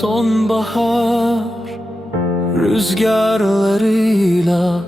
Sonbahar rüzgarlarıyla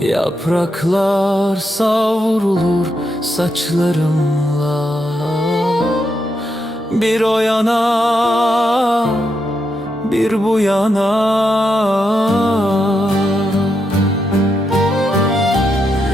Yapraklar savrulur saçlarımla. Bir o yana bir bu yana.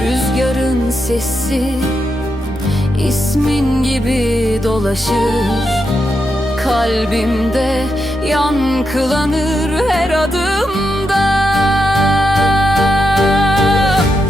Rüzgarın sesi ismin gibi dolaşır Kalbimde yankılanır her adımda.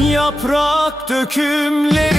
Yaprak dökümleri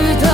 bir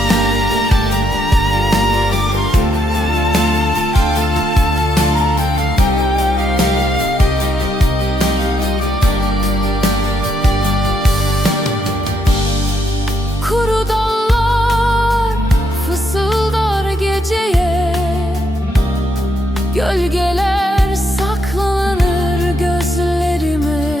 Gölgeler saklanır gözlerime.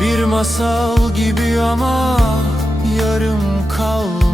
Bir masal gibi ama yarım kalmış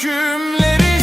hükümleri